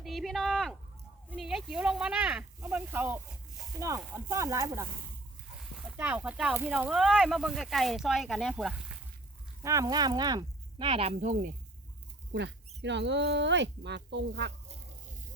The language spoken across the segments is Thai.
สดีพี่น้องนี่ยายจิ๋วลงมาหน้ามาเบิ่งเขาพี่น้องอ่อนซ่อนร้ายพุ่นอะข้าเจ้าข้าเจ้าพี่น้องเอ้ยมาเบิ่งไก่ซอยกันเนี่ยพุ่นอะงามงามงามหน้าดำทุ่งนี่พุ่นอะพี่น้องเอ้ยมาตรงคัก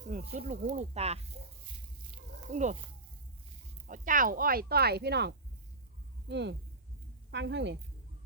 อืมสุดลูกหูลูกตาเพิ่งดูข้าเจ้าอ้อยต้อยพี่น้อง อืมฟังทั้งนี่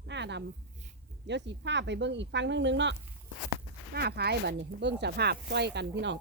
หน้าดำเดี๋ยวสีผ้าไปเบิ่งอีกฟังทั้งนึงเนาะ หน้าพายบัดนี้ เบิ่งสภาพช่วยกันพี่น้อง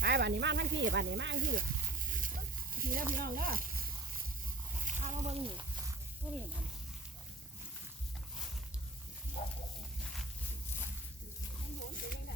ไปบัดนี้มาทั้งที่บัดนี้มาทั้งที่ทีแล้วพี่น้องเด้อเอามาเบิ่งนี่ตัวนี้บัดนี้มันโหนเป็นจั่งใด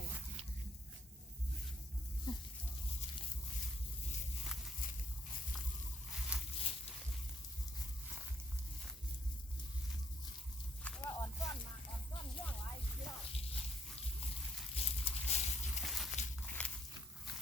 แต่ว่าอ่อนซ้อนมากอ่อนซ้อนห่วงหลายพี่น้อง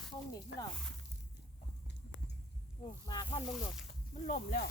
คงนี่ พี่น้องอืมหมากมันลงหลดมันล่มแล้ว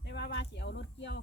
แต่ว่าว่าสิเอารถเกี่ยว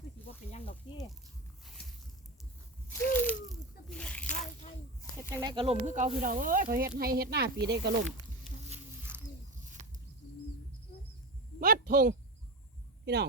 คือสิว่าเป็นยังดอกที่เฮ็ดจังไดก็ล่มคือเก่าพี่น้องเอ้ยเขาเฮ็ดให้เฮ็ดหน้าปีได้ก็ล่มมัดทงพี่น้อง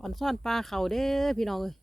อ่อนซ่อนปลาเขาเด้อพี่น้องเอ้ย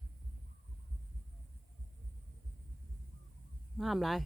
งามหลาย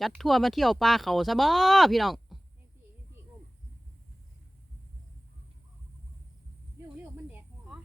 จัดทั่วร์มาเที่ยวปลาเขาซะบ่พี่น้องเร็วเร็วมันแดดร้อน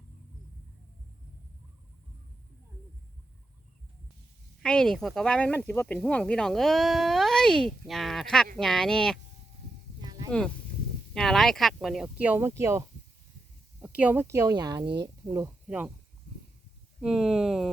ให้นี่ขอยก็ว่ามันมันสิบ่เป็นห่วงพี่น้องเอ้ยหญ้าคักหญ้าแน่อย่าไรอืมหญ้าหลายคักวันนี้เอาเกี่ยวมาเกี่ยวเอาเกี่ยวมาเกี่ยวหญ้านี้ดูพี่น้อง อื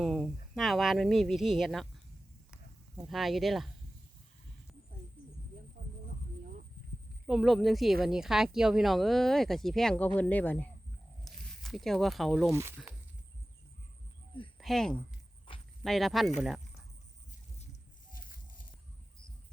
มหน้าวานมันมีวิธีเฮ็ดเนาะเอาทายอยู่ได้ล่ะเลี้ยงคนดูเนาะเหนียวเนาะลมจังสี่วันนี้ค่าเกี่ยวพี่น้องเอ้ยกะสีแพงก็เพิ่นได้บัดนี้พี่เจ้าว่าเขาลมแพงไรละพันหมดแล้ว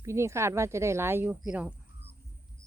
ปีนี้คาดว่าจะได้หลายอยู่พี่น้อง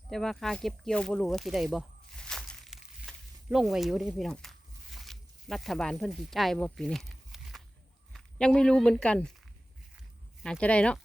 แต่ว่าค่าเก็บเกี่ยวบรูว่าสิได้บ่ลงไว้อยู่เด้พี่น้อง รัฐบาลเพิ่นสิจ่ายบ่ปีนี้ ยังไม่รู้เหมือนกัน อาจจะได้เนาะ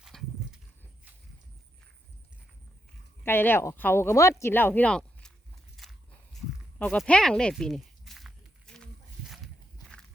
ใกล้แล้วเขาก็เมิดกินแล้วพี่น้องเขาก็แพงได้ปีนี้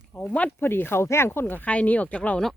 เขามัดพอดีเขาแพงคนกับใครนี้ออกจากเราเนาะ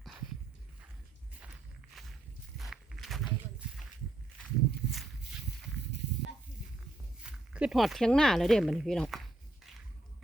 คือถอดเทียงหน้าเลยเด้มันพี่น้อง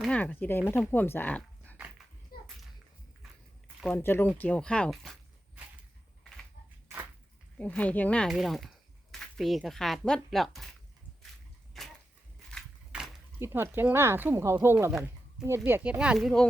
หน้าก็สิได้มาทำความสะอาด ก่อนจะลงเกี่ยวข้าวยังให้เทียงหน้าพี่น้องปีก็ขาดหมดแล้วคิดทอดเชียงหน้าซุ่มเขาทงแล้วบัดนี้เฮ็ดเบียกเฮ็ดงานอยู่ทง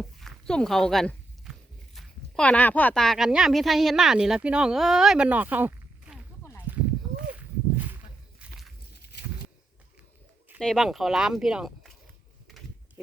ซุ่มเขากัน พ่อหน้าพ่อตากันย่ามเฮ็ดไทยเฮ็ดหน้านี่แหละพี่น้องเอ้ยบันนอกเขาอ่าก็บ่ไหลได้บังเขาล้ามพี่น้อง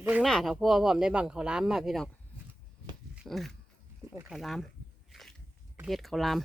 เบื้องหน้าเถาพ่อพร้อมได้บังเขาล้ามมาพี่น้องบังเขาล้ามเฮ็ดเขาล้าม